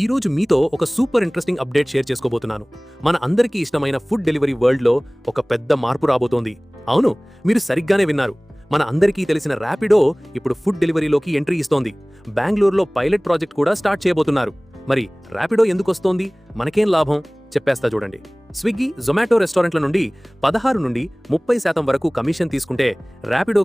ఈరోజు మీతో ఒక సూపర్ ఇంట్రెస్టింగ్ అప్డేట్ షేర్ చేసుకోబోతున్నాను. మన అందరికీ ఇష్టమైన ఫుడ్ డెలివరీ వరల్డ్లో ఒక పెద్ద మార్పు రాబోతోంది. అవును మీరు సరిగ్గానే విన్నారు. మన అందరికీ తెలిసిన ర్యాపిడో ఇప్పుడు ఫుడ్ డెలివరీలోకి ఎంట్రీ ఇస్తోంది. బెంగళూరులో పైలట్ ప్రాజెక్ట్ కూడా స్టార్ట్ చేయబోతున్నారు. మరి ర్యాపిడో ఎందుకు వస్తోంది? మనకేం లాభం? చెప్పేస్తా చూడండి. స్విగ్గీ జొమాటో రెస్టారెంట్ల నుండి పదహారు నుండి ముప్పై శాతం వరకు కమిషన్ తీసుకుంటే ర్యాపిడో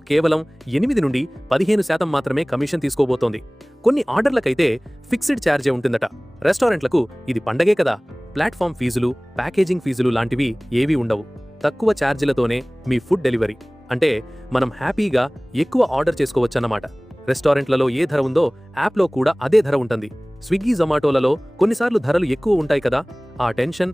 కేవలం ఎనిమిది నుండి పదిహేను శాతం మాత్రమే కమిషన్ తీసుకోబోతోంది. కొన్ని ఆర్డర్లకైతే ఫిక్స్డ్ ఛార్జే ఉంటుందట. రెస్టారెంట్లకు ఇది పండగే కదా. ప్లాట్ఫామ్ ఫీజులు ప్యాకేజింగ్ ఫీజులు లాంటివి ఏవీ ఉండవు. తక్కువ ఛార్జీలతోనే మీ ఫుడ్ డెలివరీ. అంటే మనం హ్యాపీగా ఎక్కువ ఆర్డర్ చేసుకోవచ్చన్నమాట. రెస్టారెంట్లలో ఏ ధర ఉందో యాప్లో కూడా అదే ధర ఉంటుంది. స్విగ్గీ జొమాటోలలో కొన్నిసార్లు ధరలు ఎక్కువ ఉంటాయి కదా ఆ టెన్షన్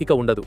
ఇక ఉండదు.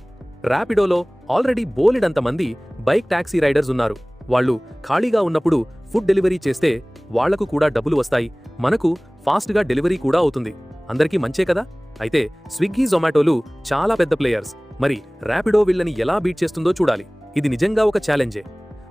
ర్యాపిడోలో ఆల్రెడీ బోలెడంత మంది బైక్ టాక్సీ రైడర్స్ ఉన్నారు. వాళ్ళు ఖాళీగా ఉన్నప్పుడు ఫుడ్ డెలివరీ చేస్తే వాళ్ళకు కూడా డబ్బులు వస్తాయి. మనకు ఫాస్ట్గా డెలివరీ కూడా అవుతుంది. అందరికీ మంచే కదా? అయితే స్విగ్గీ జొమాటోలు చాలా పెద్ద ప్లేయర్స్. మరి ర్యాపిడో వీళ్ళని ఎలా బీట్ చేస్తుందో చూడాలి. ఇది నిజంగా ఒక ఛాలెంజే.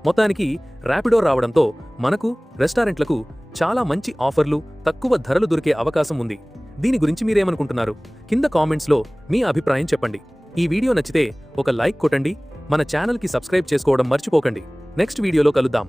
మొత్తానికి ర్యాపిడో రావడంతో మనకు రెస్టారెంట్లకు చాలా మంచి ఆఫర్లు తక్కువ ధరలు దొరికే అవకాశం ఉంది. దీని గురించి మీరేమనుకుంటున్నారు? కింద కామెంట్స్లో మీ అభిప్రాయం చెప్పండి. ఈ వీడియో నచ్చితే ఒక లైక్ కొట్టండి మన ఛానల్కి సబ్స్క్రైబ్ చేసుకోవడం మర్చిపోకండి. నెక్స్ట్ వీడియోలో కలుద్దాం.